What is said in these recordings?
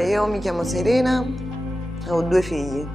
Io mi chiamo Serena, ho due figli,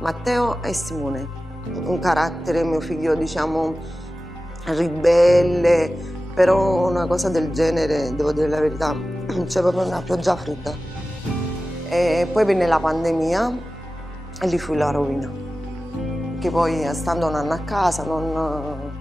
Matteo e Simone. Un carattere, mio figlio, diciamo, ribelle, però una cosa del genere, devo dire la verità, c'è proprio una pioggia fredda. E poi venne la pandemia e lì fu la rovina. Che poi, stando un anno a casa, non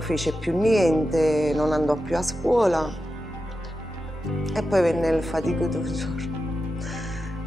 fece più niente, non andò più a scuola e poi venne il faticoso giorno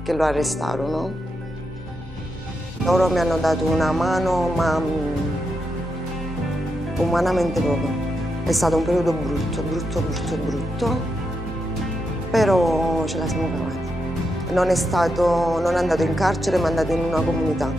che lo arrestarono. Loro mi hanno dato una mano, ma um, umanamente proprio. È stato un periodo brutto, brutto, brutto, brutto, però ce la siamo cavati. Non è, stato, non è andato in carcere, ma è andato in una comunità.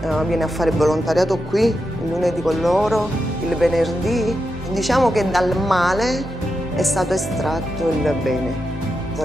Uh, viene a fare volontariato qui, il lunedì con loro, il venerdì. Diciamo che dal male è stato estratto il bene.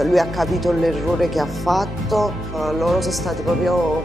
Lui ha capito l'errore che ha fatto, loro sono stati proprio,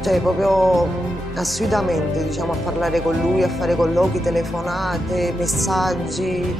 cioè proprio assiduamente diciamo, a parlare con lui, a fare colloqui, telefonate, messaggi,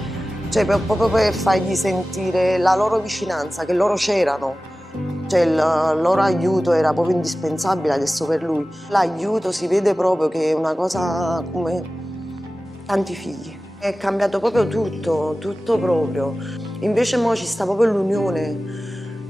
cioè proprio per fargli sentire la loro vicinanza, che loro c'erano. Cioè il loro aiuto era proprio indispensabile adesso per lui. L'aiuto si vede proprio che è una cosa come tanti figli. È cambiato proprio tutto, tutto proprio. Invece mo ci sta proprio l'unione,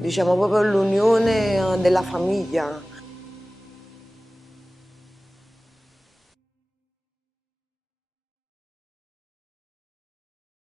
diciamo proprio l'unione della famiglia.